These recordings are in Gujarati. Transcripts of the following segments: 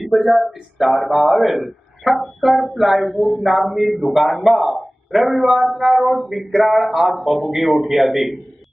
ગાંધી બજાર વિસ્તારમાં આવેલ ઠક્કર પ્લાયવુડ નામની દુકાનમાં રવિવારના રોજ વિકરાળ આગ ભભૂકી ઉઠી હતી.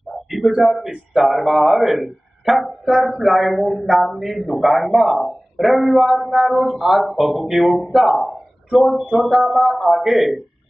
ગાંધી બજાર વિસ્તારમાં આવેલ ઠક્કર પ્લાયવુડ નામની દુકાનમાં રવિવારના રોજ આગ ભભૂકી ઉઠતા જોતામાં આગે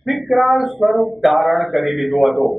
વિકરાળ સ્વરૂપ ધારણ કરી લીધું હતું.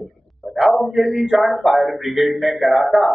બનાવ અંગેની જાણ ફાયર બ્રિગેડને કરાતા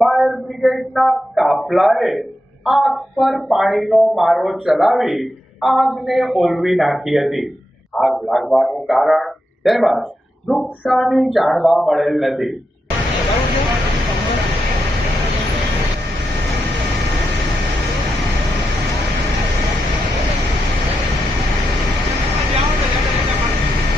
ફાયર બ્રિગેડના કાફલાએ આગ પર પાણીનો મારો ચલાવી આગને ઓલવી નાખી હતી. આગ લાગવાનું કારણ તેમજ નુકસાની જાણવા મળેલ નથી.